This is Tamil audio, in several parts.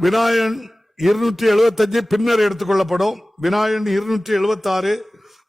வினாயன் இருநூற்றி எழுபத்தஞ்சு பின்னர் எடுத்துக்கொள்ளப்படும். வினாயன் இருநூற்றி எழுபத்தி ஆறு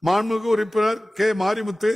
மாண்புமிகு உறுப்பினர் கே. மாரிமுத்து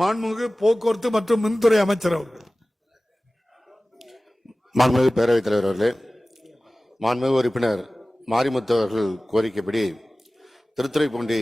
மாண்புமிகு போக்குவரத்து மற்றும் மின்துறை அமைச்சர் அவர்கள். மாண்புமிகு பேரவைத் தலைவர் அவர்களே மாண்புமிகு உறுப்பினர் மாரிமுத்து அவர்கள் கோரிக்கைப்படி திருத்துறைப்பூண்டி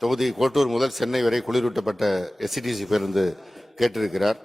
தொகுதி கோட்டூர் முதல் சென்னை வரை குளிரூட்டப்பட்ட எஸ்சிடிசி பேருந்து கேட்டிருக்கிறார்.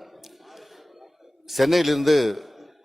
சென்னையிலிருந்து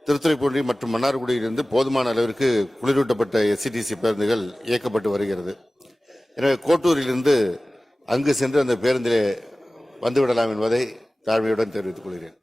திருத்துறைப்பூண்டி மற்றும் மன்னார்குடியிலிருந்து போதுமான அளவிற்கு குளிரூட்டப்பட்ட எஸ்சிடிசி பேருந்துகள் இயக்கப்பட்டு வருகிறது. எனவே கோட்டூரிலிருந்து அங்கு சென்று அந்த பேருந்திலே வந்துவிடலாம் என்பதை தாழ்மையுடன் தெரிவித்துக் கொள்கிறேன்.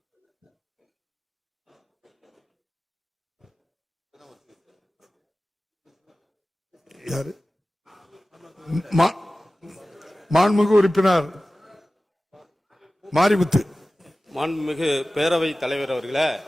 யாரு? மா- மாண்புமிகு உறுப்பினர் மாரிமுத்து. மாண்புமிகு பேரவை தலைவர் அவர்களே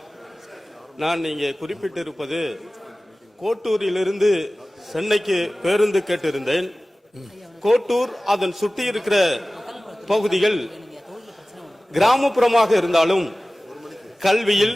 நான் இங்கே குறிப்பிட்டிருப்பது கோட்டூரிலிருந்து சென்னைக்கு பேருந்து கேட்டிருந்தேன். கோட்டூர் அதன் சுற்றி இருக்கிற பகுதிகள் கிராமப்புறமாக இருந்தாலும் கல்வியில்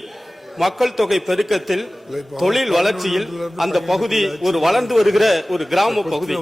மக்கள் தொகை பெருக்கத்தில் தொழில் வளர்ச்சியில் அந்த பகுதி ஒரு வளர்ந்து வருகிற ஒரு கிராம பகுதி.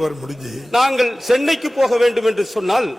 நாங்கள் சென்னைக்கு போக வேண்டும் என்று சொன்னால்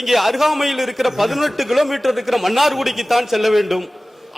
இங்கே அருகாமையில் இருக்கிற பதினெட்டு கிலோமீட்டர் இருக்கிற மன்னார்குடிக்கு தான் செல்ல வேண்டும்.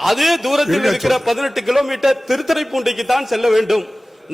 அதே தூரத்தில் இருக்கிற பதினெட்டு கிலோமீட்டர் திருத்துறைப்பூண்டிக்கு தான் செல்ல வேண்டும்.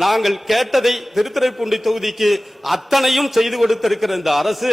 நாங்கள் கேட்டதை திருத்துறைப்பூண்டி தொகுதிக்கு அத்தனையும் செய்து கொடுத்திருக்கிற இந்த அரசு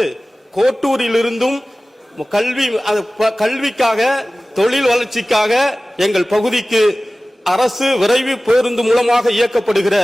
கோட்டூரிலிருந்தும் கல்வி கல்விக்காக தொழில் வளர்ச்சிக்காக எங்கள் பகுதிக்கு அரசு விரைவு பேருந்து மூலமாக இயக்கப்படுகிற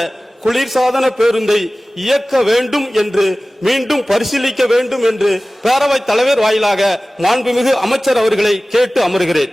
குளிர்சாதன பேருந்தை இயக்க வேண்டும் என்று மீண்டும் பரிசீலிக்க வேண்டும் என்று பேரவைத் தலைவர் வாயிலாக மாண்புமிகு அமைச்சர் அவர்களை கேட்டு அமர்கிறேன்.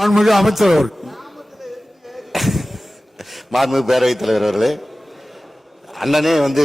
மாண்புமிகு அமைச்சர் அவர்கள். மாண்புமிகு பேரவைத் தலைவர் அவர்களே அண்ணனே வந்து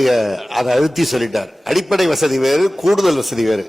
அதை அழுத்தி சொல்லிட்டார். அடிப்படை வசதி வேறு கூடுதல் வசதி வேறு.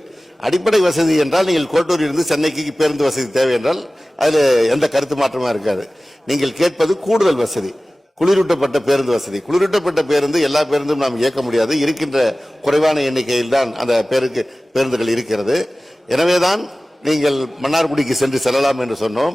அடிப்படை வசதி என்றால் நீங்கள் கோட்டூரில் இருந்து சென்னைக்கு பேருந்து வசதி தேவை என்றால் அதுல எந்த கருத்து மாற்றமா இருக்காது. நீங்கள் கேட்பது கூடுதல் வசதி. குளிரூட்டப்பட்ட பேருந்து வசதி. குளிரூட்டப்பட்ட பேருந்து எல்லா பேருந்தும் நாம் இயக்க முடியாது. இருக்கின்ற குறைவான எண்ணிக்கையில் தான் அந்த பேருக்கு பேருந்துகள் இருக்கிறது. எனவேதான் நீங்கள் மன்னார்குடிக்கு சென்று செல்லலாம் என்று சொன்னோம்.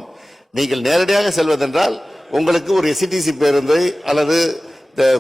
நீங்கள் நேரடியாக செல்வதென்றால் உங்களுக்கு ஒரு எஸ்சிடிசி பேருந்து அல்லது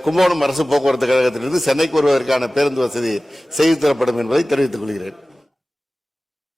கும்பகோணம் அரசு போக்குவரத்து கழகத்திலிருந்து சென்னைக்கு வருவதற்கான பேருந்து வசதி செய்து தரப்படும் என்பதை தெரிவித்துக் கொள்கிறேன்.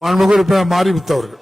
மாண்புமிகு அவர்கள்.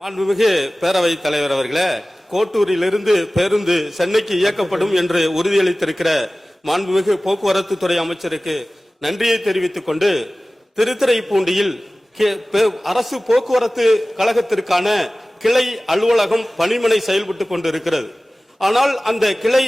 மாண்புமிகு பேரவைத் தலைவர் அவர்களே கோட்டூரிலிருந்து பேருந்து சென்னைக்கு இயக்கப்படும் என்று உறுதியளித்திருக்கிற மாண்புமிகு போக்குவரத்து துறை அமைச்சருக்கு நன்றியை தெரிவித்துக் கொண்டு திருத்துறைப்பூண்டியில் கே- பே- அரசு போக்குவரத்து கழகத்திற்கான கிளை அலுவலகம் பணிமனை செயல்பட்டு கொண்டிருக்கிறது. ஆனால் அந்த கிளை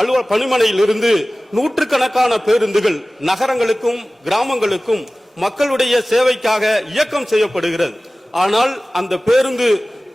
அலுவல பணிமனையிலிருந்து நூற்றுக்கணக்கான பேருந்துகள் நகரங்களுக்கும் கிராமங்களுக்கும் மக்களுடைய சேவைக்காக இயக்கம் செய்யப்படுகிறது. ஆனால் அந்த பேருந்து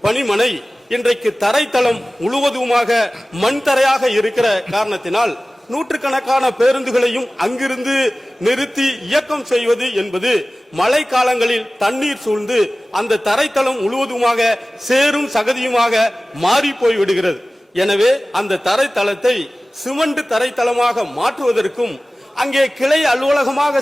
பணிமனை இன்றைக்கு தரைத்தளம் முழுவதுமாக மண் தரையாக இருக்கிற காரணத்தினால் நூற்றுக்கணக்கான பேருந்துகளையும் அங்கிருந்து நிறுத்தி இயக்கம் செய்வது என்பது மழை காலங்களில் தண்ணீர் சூழ்ந்து அந்த தரைத்தளம் முழுவதுமாக சேரும் சகதியுமாக மாறி போய் விடுகிறது எனவே அந்த தரைத்தளத்தை சிமெண்ட் தரைத்தளமாக மாற்றுவதற்கும் அங்கே கிளை அலுவலகமாக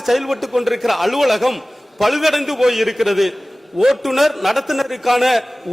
செயல்பட்டுக் கொண்டிருக்கிற அலுவலகம் பழுதடைந்து போய் இருக்கிறது ஓட்டுநர் நடத்துனருக்கான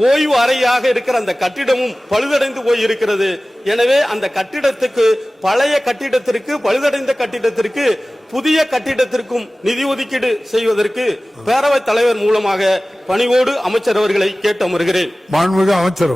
ஓய்வு அறையாக இருக்கிற அந்த கட்டிடமும் பழுதடைந்து போய் இருக்கிறது. எனவே அந்த கட்டிடத்துக்கு பழைய கட்டிடத்திற்கு பழுதடைந்த கட்டிடத்திற்கு புதிய கட்டிடத்திற்கும் நிதி ஒதுக்கீடு செய்வதற்கு பேரவைத் தலைவர் மூலமாக பணிவோடு அமைச்சர் அவர்களை கேட்டு அமர்கிறேன். மாண்புமிகு அமைச்சர்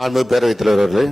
மாண்புமிகு பேரவைத் தலைவர் அவர்களே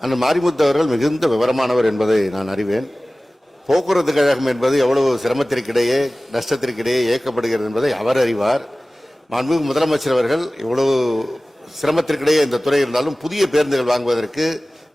அண்ணன் மாரிமுத்து அவர்கள் மிகுந்த விவரமானவர் என்பதை நான் அறிவேன். போக்குவரத்து கழகம் என்பது எவ்வளவு சிரமத்திற்கிடையே நஷ்டத்திற்கிடையே இயக்கப்படுகிறது என்பதை அவர் அறிவார். மாண்புமிகு முதலமைச்சர் அவர்கள் இவ்வளவு சிரமத்திற்கிடையே இந்த துறை இருந்தாலும் புதிய பேருந்துகள் வாங்குவதற்கு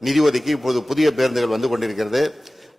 நிதி ஒதுக்கி இப்போது புதிய பேருந்துகள் வந்து கொண்டிருக்கிறது.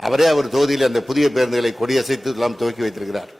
அவரே அவர் தொகுதியில் அந்த புதிய பேருந்துகளை கொடியசைத்து எல்லாம் துவக்கி வைத்திருக்கிறார்.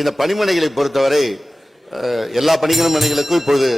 இந்த பணிமனைகளை பொறுத்தவரை எல்லா பணிமனைகளுக்கும் இப்பொழுது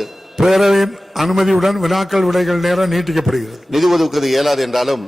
பேரவையின் அனுமதியுடன் வினாக்கள் விடைகள் நேரம் நீட்டிக்கப்படுகிறது. நிதி ஒதுக்குவது இயலாது என்றாலும்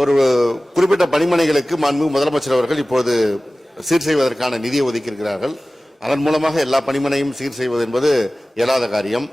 ஒரு குறிப்பிட்ட பணிமனைகளுக்கு மாண்பு முதலமைச்சர் அவர்கள் இப்போது சீர் செய்வதற்கான நிதியை ஒதுக்கியிருக்கிறார்கள். அதன் மூலமாக எல்லா பணிமனையும் சீர் செய்வது என்பது இயலாத காரியம்.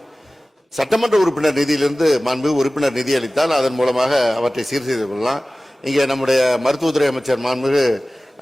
சட்டமன்ற உறுப்பினர் நிதியிலிருந்து மாண்பு உறுப்பினர் நிதி அளித்தால் அதன் மூலமாக அவற்றை சீர் செய்து கொள்ளலாம். இங்கே நம்முடைய மருத்துவத்துறை அமைச்சர் மாண்புமிகு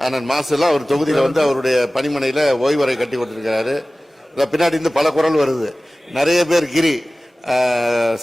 அண்ணன் மாசுலாம் அவர் தொகுதியில் வந்து அவருடைய பணிமனையில் ஓய்வறை கட்டி கொடுத்திருக்கிறாரு. பின்னாடி இருந்து பல குரல் வருது. நிறைய பேர் கிரி ஆஹ்,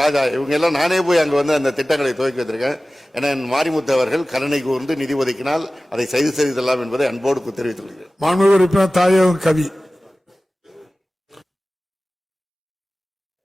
ராஜா இவங்க எல்லாம் நானே போய் அங்கே வந்து அந்த திட்டங்களை துவக்கி வச்சிருக்கேன். என மாரிமுத்து அவர்கள் கருணை கூர்ந்து நிதி ஒதுக்கினால் அதை செய்து செய்தலாம் என்பதை அன்போடு தெரிவித்துக் கொள்கிறேன். மாண்புமிகு உறுப்பினர் தாயகம் கவி.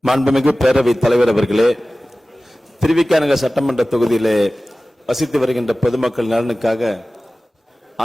மாண்புமிகு பேரவைத் தலைவர் அவர்களே திருவிக்காநகர் சட்டமன்ற தொகுதியிலே வசித்து வருகின்ற பொதுமக்கள் நலனுக்காக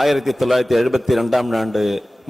ஆயிரத்தி தொள்ளாயிரத்தி எழுபத்தி இரண்டாம் ஆண்டு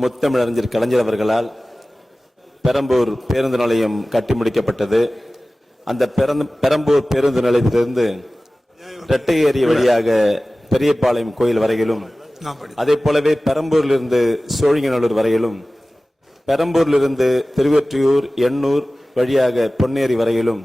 முத்தமிழறிஞர் கலைஞர் அவர்களால் பெரம்பூர் பேருந்து நிலையம் கட்டி முடிக்கப்பட்டது. அந்த பெரம்பூர் பேருந்து நிலையத்திலிருந்து இரட்டை ஏரி வழியாக பெரியபாளையம் கோயில் வரையிலும் அதே போலவே பெரம்பூரிலிருந்து சோழிங்கநல்லூர் வரையிலும் பெரம்பூரிலிருந்து திருவொற்றியூர் எண்ணூர் வழியாக பொன்னேரி வரையிலும்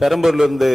பெரம்பூரிலிருந்து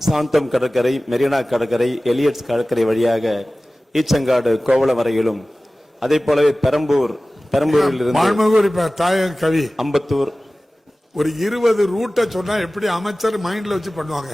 சாந்தம் கடற்கரை மெரினா கடற்கரை எலியட்ஸ் கடற்கரை வழியாக ஈச்சங்காடு கோவளம் வரையிலும் அதே போலவே பெரம்பூர் மாண்புமிகு உறுப்பினர் தாயகம் கவி அம்பத்தூர். ஒரு இருபது ரூட்டை சொன்னா எப்படி அமைச்சர் மைண்ட்ல வச்சு பண்ணுவாங்க?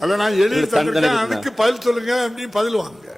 அத நான் எழுதி தந்திருக்கேன். அதுக்கு பதில் சொல்லுங்க அப்படின்னு பதில் வாங்க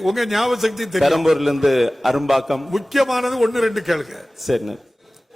உங்க ஞாபக சக்தி தெரியும். பெரம்பூரிலிருந்து அரும்பாக்கம். முக்கியமானது ஒன்னு ரெண்டு கேளுங்க. சரி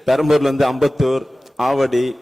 பெரம்பூர்ல இருந்து அம்பத்தூர் ஆவடி.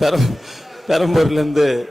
பெரம்- பெரம்பூர்ல இருந்து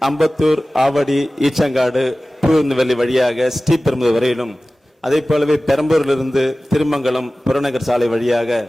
அம்பத்தூர் ஆவடி ஈச்சங்காடு பூந்தவெளி வழியாக ஸ்ரீபெரும்புதூர் வரையிலும் அதே போலவே பெரம்பூரிலிருந்து திருமங்கலம் புறநகர் சாலை வழியாக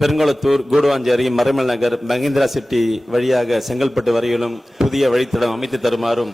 பெருங்குளத்தூர் கூடுவாஞ்சேரி மறைமல் நகர் மகேந்திரா சிட்டி வழியாக செங்கல்பட்டு வரையிலும் புதிய வழித்தடம் அமைத்து தருமாறும்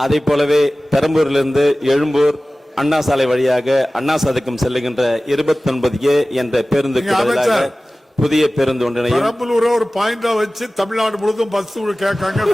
அதே போலவே பெரம்பூரிலிருந்து எழும்பூர் அண்ணா சாலை வழியாக அண்ணா சதுக்கம் செல்லுகின்ற 29 ஏ என்ற பேருந்துக்கு பதிலாக. புதிய பேருந்து ஒன்றினையும் பெரம்பலூரை ஒரு பாயிண்டா வச்சு தமிழ்நாடு முழுதும் பஸ் கேட்காங்க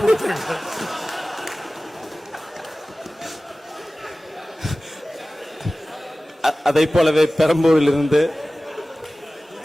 அதை போலவே பெரம்பூரிலிருந்து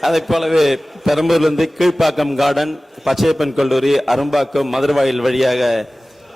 அதை போலவே பெரம்பூரிலிருந்து கீழ்ப்பாக்கம் கார்டன் பச்சையப்பன் கல்லூரி அரும்பாக்கம் மதுரவாயில் வழியாக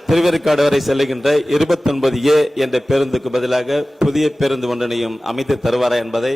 திருவேற்காடு வரை செல்லுகின்ற 29 ஏ என்ற பேருந்துக்கு பதிலாக புதிய பேருந்து ஒன்றினையும் அமைத்து தருவாரா என்பதை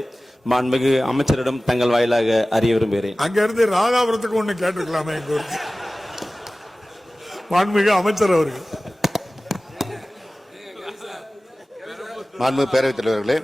மாண்புமிகு அமைச்சரிடம் தங்கள் வாயிலாக அறிய விரும்புகிறேன். அங்க இருந்து ராதாபுரத்துக்கு ஒண்ணு கேட்டிருக்கலாமே எங்க மாண்புமிகு அமைச்சர் அவர்கள். மாண்பு பேரவைத் தலைவர்களே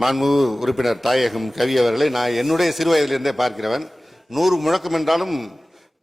மாண்புமிகு உறுப்பினர் தாயகம் கவி அவர்களை நான் என்னுடைய சிறு வயதிலிருந்தே பார்க்கிறவன். நூறு முழக்கம் என்றாலும்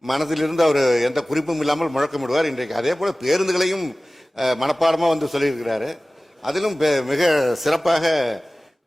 மனதிலிருந்து அவர் எந்த குறிப்பும் இல்லாமல் முழக்கமிடுவார். இன்றைக்கு அதே போல பேருந்துகளையும் மனப்பாடமாக வந்து சொல்லியிருக்கிறாரு. அதிலும் பெ- மிக சிறப்பாக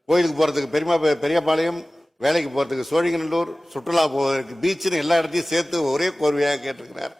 கோயிலுக்கு போகிறதுக்கு பெரியமா பெரியபாளையம் வேலைக்கு போகிறதுக்கு சோழிங்கநல்லூர் சுற்றுலா போவதற்கு பீச்சுன்னு எல்லா இடத்தையும் சேர்த்து ஒரே கோர்வையாக கேட்டிருக்கிறார்.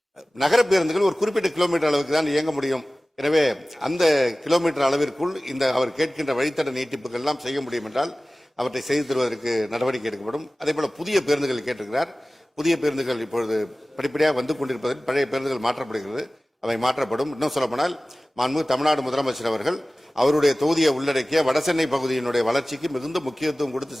நகர பேருந்துகள் ஒரு குறிப்பிட்ட கிலோமீட்டர் அளவுக்கு தான் இயங்க முடியும். எனவே அந்த கிலோமீட்டர் அளவிற்குள் இந்த அவர் கேட்கின்ற வழித்தட நீட்டிப்புகள் எல்லாம் செய்ய முடியும் என்றால் அவற்றை செய்து தருவதற்கு நடவடிக்கை எடுக்கப்படும். அதே போல புதிய பேருந்துகள் கேட்டிருக்கிறார். புதிய பேருந்துகள் இப்பொழுது படிப்படியாக வந்து கொண்டிருப்பதில் பழைய பேருந்துகள் மாற்றப்படுகிறது. அவை மாற்றப்படும். இன்னும் சொல்லப்போனால் மாண்பு தமிழ்நாடு முதலமைச்சர் அவர்கள் அவருடைய தொகுதியை உள்ளடக்கிய வடசென்னை பகுதியினுடைய வளர்ச்சிக்கு மிகுந்த முக்கியத்துவம் கொடுத்து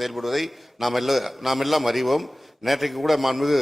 செயல்படுவதை நாம் எல்லாம் நாம் எல்லாம் அறிவோம். நேற்றைக்கு கூட மாண்புமிகு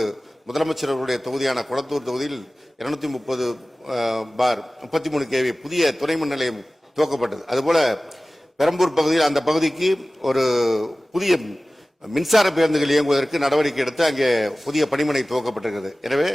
முதலமைச்சர் அவருடைய தொகுதியான குளத்தூர் தொகுதியில் இருநூத்தி முப்பது பார் முப்பத்தி மூணு கேவி புதிய துணைமின் நிலையம் துவக்கப்பட்டது. அதுபோல பெரம்பூர் பகுதியில் அந்த பகுதிக்கு ஒரு புதிய மின்சார பேருந்துகள் இயங்குவதற்கு நடவடிக்கை எடுத்து அங்கே புதிய பணிமனை துவக்கப்பட்டிருக்கிறது. எனவே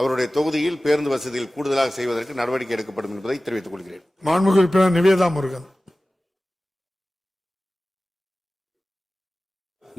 அவருடைய தொகுதியில் பேருந்து வசதிகள் கூடுதலாக செய்வதற்கு நடவடிக்கை எடுக்கப்படும் என்பதை தெரிவித்துக் கொள்கிறேன். மாண்புமிகு உறுப்பினர் நிவேதா முருகன்.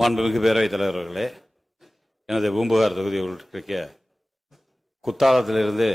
மாண்புமிகு பேரவைத் தலைவர் அவர்களே எனது பூம்புகார் தொகுதி உள்ள குத்தாலத்திலிருந்து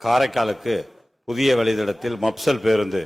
காரைக்காலுக்கு புதிய வழித்தடத்தில் மப்சல் பேருந்து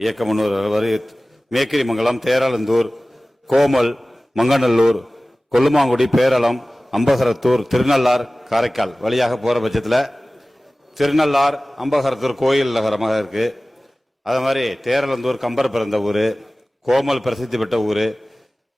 இயக்க முன்னூறு வரை மேக்கிரிமங்கலம் தேராளந்தூர் கோமல் மங்கநல்லூர் கொல்லுமாங்குடி பேரளம் அம்பகரத்தூர் திருநள்ளார் காரைக்கால் வழியாக போகிற பட்சத்தில் திருநள்ளார் அம்பகரத்தூர் கோயில் நகரமாக இருக்குது அது மாதிரி தேரலந்தூர் கம்பர் பிறந்த ஊர் கோமல் பிரசித்தி பெற்ற ஊர்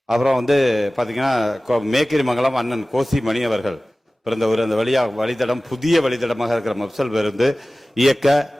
அப்புறம் வந்து பார்த்தீங்கன்னா கோ- மேக்கிரிமங்கலம் அண்ணன் கோசி மணி அவர்கள் பிறந்த ஊர். அந்த வழியா வழித்தடம் புதிய வழித்தடமாக இருக்கிற மப்சல் பேருந்து இயக்க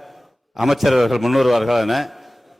அமைச்சர் அவர்கள் முன்வருவார்கள் என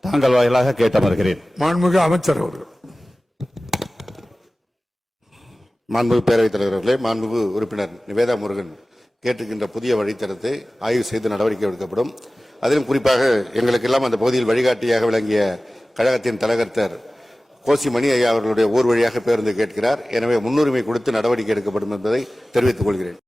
தாங்கள் வாயிலாக கேட்டமர்கிறேன். மாண்புமிகு அமைச்சர் அவர்கள். மாண்புமிகு பேரவைத் தலைவர்களே மாண்புமிகு உறுப்பினர் நிவேதா முருகன் கேட்டிருக்கின்ற புதிய வழித்தடத்தை ஆய்வு செய்து நடவடிக்கை எடுக்கப்படும். அதிலும் குறிப்பாக எங்களுக்கெல்லாம் அந்த பகுதியில் வழிகாட்டியாக விளங்கிய கழகத்தின் தலைகர்த்தர் கோசிமணி ஐயா அவர்களுடைய ஊர் வழியாக பேருந்து கேட்கிறார். எனவே முன்னுரிமை கொடுத்து நடவடிக்கை எடுக்கப்படும் என்பதை தெரிவித்துக் கொள்கிறேன்.